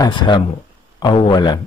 أفهم أولا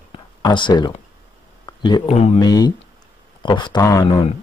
أصل. لأمي قفطان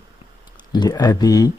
لأبي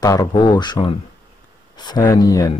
طربوش. ثانيا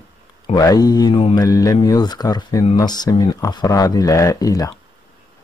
أعين من لم يذكر في النص من أفراد العائلة.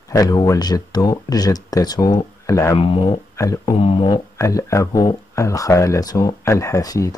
هل هو الجد الجدة العم الأم الأب الخالة الحفيد؟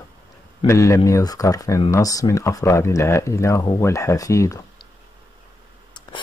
من لم يذكر في النص من أفراد العائلة هو الحفيد.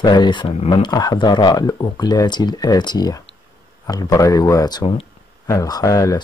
ثالثا من أحضر الأكلات الآتية. البريوات الخالة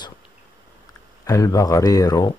البغرير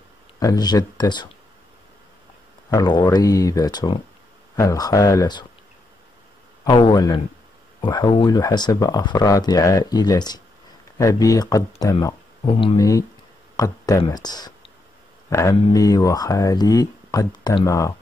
الجدة. الغريبة الخالة أولا أحول حسب أفراد عائلتي. أبي قدم أمي قدمت. عمي وخالي قدما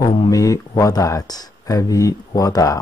أمي وضعت. أبي وضع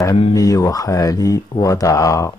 عمي وخالي وضعا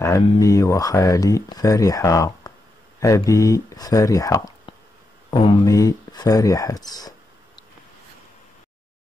عمي وخالي فرحا أبي فرح أمي فرحت.